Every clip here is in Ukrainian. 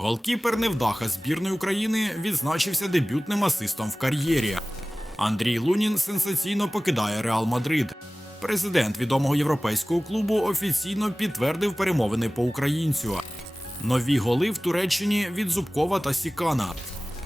Голкіпер невдаха збірної України відзначився дебютним асистом в кар'єрі. Андрій Лунін сенсаційно покидає Реал Мадрид. Президент відомого європейського клубу офіційно підтвердив перемовини по українцю. Нові голи в Туреччині від Зубкова та Сікана.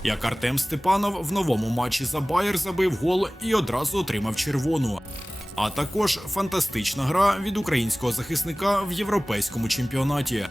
Як Артем Степанов в новому матчі за Байер забив гол і одразу отримав червону. А також фантастична гра від українського захисника в європейському чемпіонаті,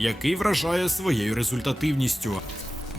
який вражає своєю результативністю,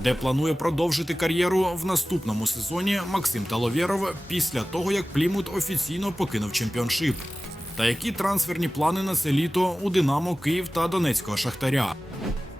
де планує продовжити кар'єру в наступному сезоні Максим Таловєров після того, як Плімут офіційно покинув чемпіоншип. Та які трансферні плани на це літо у Динамо Київ та Донецького Шахтаря.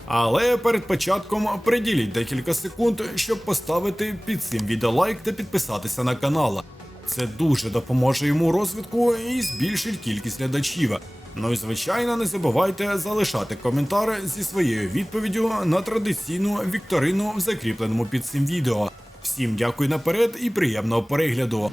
Але перед початком приділіть декілька секунд, щоб поставити під цим відео лайк та підписатися на канал. Це дуже допоможе йому розвитку і збільшить кількість глядачів. Ну і звичайно, не забувайте залишати коментар зі своєю відповіддю на традиційну вікторину в закріпленому під цим відео. Всім дякую наперед і приємного перегляду.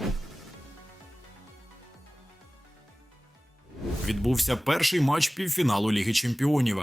Відбувся перший матч півфіналу Ліги Чемпіонів.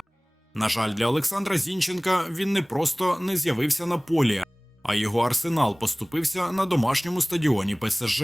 На жаль, для Олександра Зінченка він не просто не з'явився на полі, а його арсенал поступився на домашньому стадіоні ПСЖ.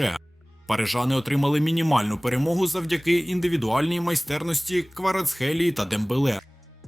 Парижани отримали мінімальну перемогу завдяки індивідуальній майстерності Кварацхелії та Дембеле.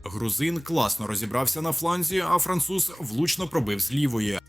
Грузин класно розібрався на фланзі, а француз влучно пробив з лівої.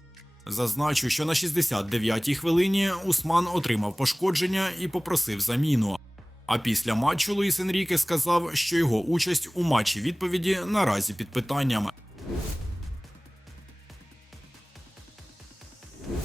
Зазначу, що на 69-й хвилині Усман отримав пошкодження і попросив заміну. А після матчу Луїс Енріке сказав, що його участь у матчі відповіді наразі під питанням.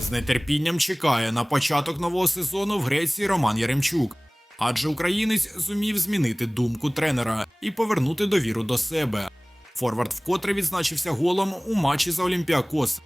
З нетерпінням чекає на початок нового сезону в Греції Роман Яремчук. Адже українець зумів змінити думку тренера і повернути довіру до себе. Форвард вкотре відзначився голом у матчі за Олімпіакос,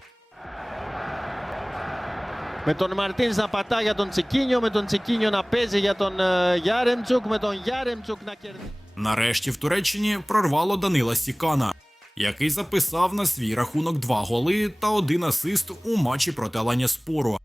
Με τον Μαρτίνς να πατά για τον Τσικίνιο, με τον Τσικίνιο να παίζει για τον ε, Γιάρεμτσουκ, με τον Γιάρεμτσουκ να κερδίσει. Нарешті в Туреччині прорвало Данила Сікана, який записав на свій рахунок два голи та один асист у матчі проти Аланyaспору.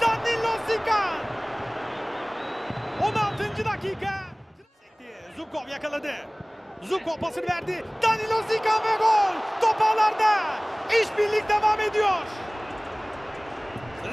Danilo Sikan. 16. dakika. Zukov yakaladı. Zukov pasını verdi. Danilo Sikan ve gol. Top ağlarda. İşbirlik devam ediyor.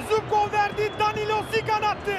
Zukov verdi. Danilo Sikan attı.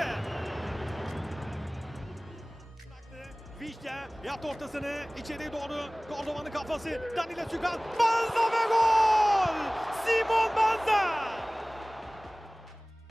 Vişya yaptı ortasını. içeriye doğru. Kordovan'ın kafası. Danilo Sikan. Banza ve gol. Simon Banza.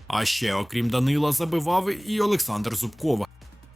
А ще, окрім Данила, забивав і Олександр Зубков,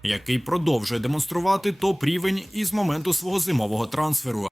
який продовжує демонструвати топ-рівень із моменту свого зимового трансферу.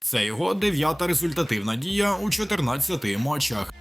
Це його дев'ята результативна дія у 14 матчах.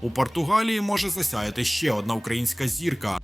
У Португалії може засяяти ще одна українська зірка.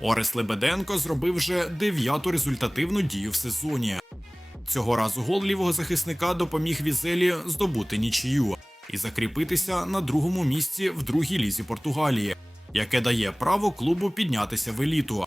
Орес Лебеденко зробив вже дев'яту результативну дію в сезоні. Цього разу гол лівого захисника допоміг Візелі здобути нічию і закріпитися на другому місці в другій лізі Португалії, яке дає право клубу піднятися в еліту.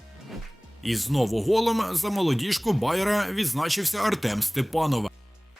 І знову голом за молодіжку Байера відзначився Артем Степанов.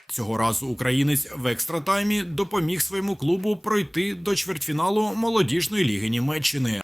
Цього разу українець в екстратаймі допоміг своєму клубу пройти до чвертьфіналу молодіжної ліги Німеччини.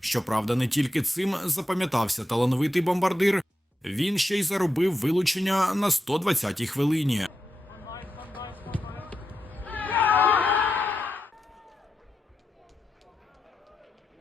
Щоправда, не тільки цим запам'ятався талановитий бомбардир, він ще й заробив вилучення на 120-й хвилині.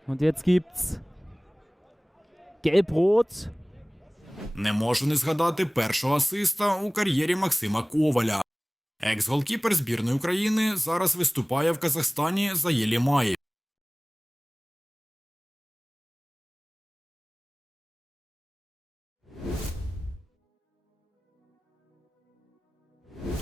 Und jetzt gibt's Gelb-Rot. Не можу не згадати першого асиста у кар'єрі Максима Коваля. Екс-голкіпер збірної України зараз виступає в Казахстані за Єлімай.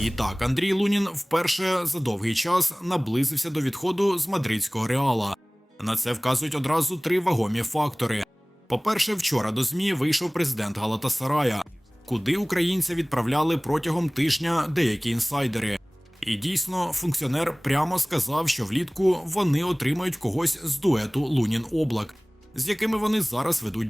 І так, Андрій Лунін вперше за довгий час наблизився до відходу з мадридського реала. На це вказують одразу три вагомі фактори. По-перше, вчора до ЗМІ вийшов президент Галатасарая, куди українця відправляли протягом тижня деякі інсайдери. І дійсно, функціонер прямо сказав, що влітку вони отримають когось з дуету Лунін Облак, з якими вони зараз ведуть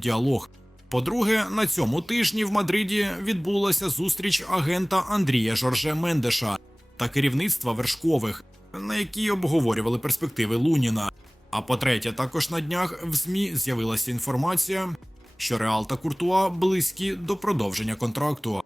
діалог. По-друге, на цьому тижні в Мадриді відбулася зустріч агента Андрія Жорже Мендеша та керівництва вершкових, на якій обговорювали перспективи Луніна. А по-третє, також на днях в ЗМІ з'явилася інформація, що Реал та Куртуа близькі до продовження контракту.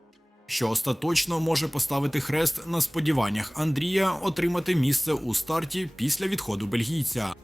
що остаточно може поставити хрест на сподіваннях Андрія отримати місце у старті після відходу бельгійця.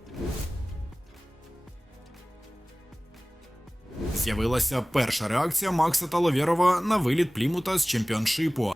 З'явилася перша реакція Макса Таловєрова на виліт Плімута з чемпіоншипу.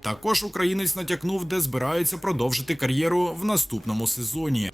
Також українець натякнув, де збирається продовжити кар'єру в наступному сезоні.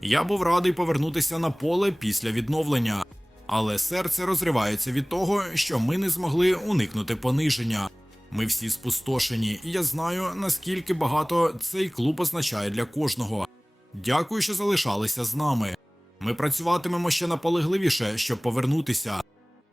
Я був радий повернутися на поле після відновлення, але серце розривається від того, що ми не змогли уникнути пониження. Ми всі спустошені, і я знаю, наскільки багато цей клуб означає для кожного. Дякую, що залишалися з нами. Ми працюватимемо ще наполегливіше, щоб повернутися.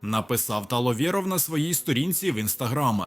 Написав Таловєров на своїй сторінці в інстаграм.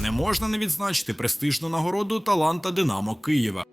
Не можна не відзначити престижну нагороду таланта Динамо Києва.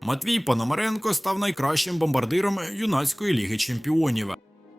Матвій Пономаренко став найкращим бомбардиром юнацької ліги чемпіонів.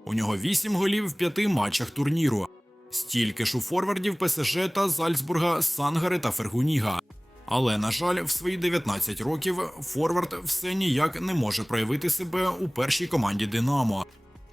У нього 8 голів в 5 матчах турніру. Стільки ж у форвардів ПСЖ та Зальцбурга Сангари та Фергуніга. Але, на жаль, в свої 19 років Форвард все ніяк не може проявити себе у першій команді Динамо,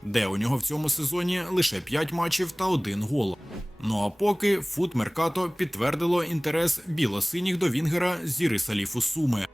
де у нього в цьому сезоні лише 5 матчів та 1 гол. Ну а поки Фут Меркато підтвердило інтерес білосиніх до Вінгера Зіри Саліфу Суми,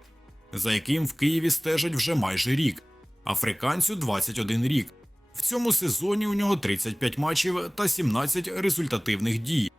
за яким в Києві стежать вже майже рік. Африканцю 21 рік. В цьому сезоні у нього 35 матчів та 17 результативних дій.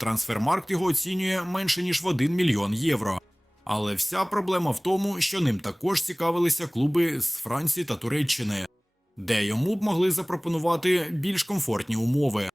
Трансфермаркт його оцінює менше ніж в 1 мільйон євро. Але вся проблема в тому, що ним також цікавилися клуби з Франції та Туреччини, де йому б могли запропонувати більш комфортні умови.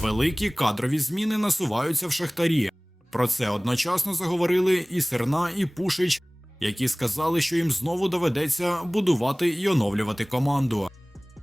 Великі кадрові зміни насуваються в Шахтарі. Про це одночасно заговорили і Серна, і Пушич, які сказали, що їм знову доведеться будувати і оновлювати команду.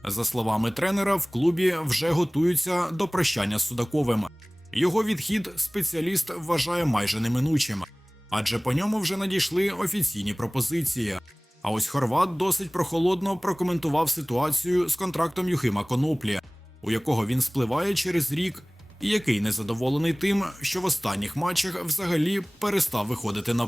За словами тренера, в клубі вже готуються до прощання з Судаковим. Його відхід спеціаліст вважає майже неминучим, адже по ньому вже надійшли офіційні пропозиції. А ось Хорват досить прохолодно прокоментував ситуацію з контрактом Юхима Коноплі, у якого він спливає через рік, і який незадоволений тим, що в останніх матчах взагалі перестав виходити на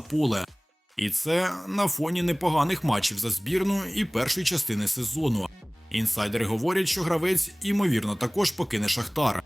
поле. І це на фоні непоганих матчів за збірну і першої частини сезону. Інсайдери говорять, що гравець ймовірно також покине Шахтар.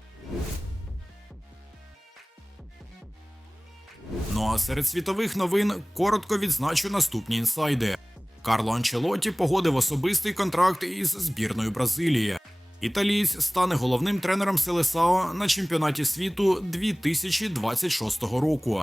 Ну а серед світових новин коротко відзначу наступні інсайди. Карло Анчелоті погодив особистий контракт із збірною Бразилії. Італієць стане головним тренером Селесао на чемпіонаті світу 2026 року.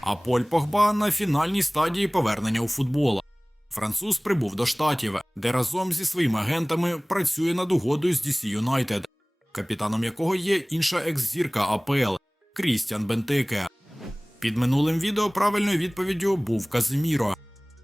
А Поль Погба на фінальній стадії повернення у футбол. Француз прибув до штатів, де разом зі своїми агентами працює над угодою з DC United, капітаном якого є інша екс-зірка АПЛ Крістіан Бентеке. Під минулим відео правильною відповіддю був Казиміро.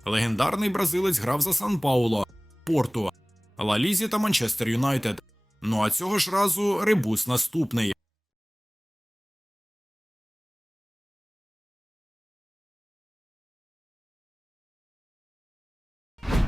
Легендарний бразилець грав за Сан Пауло, Порту, Ла Лізі та Манчестер Юнайтед. Ну а цього ж разу ребус наступний.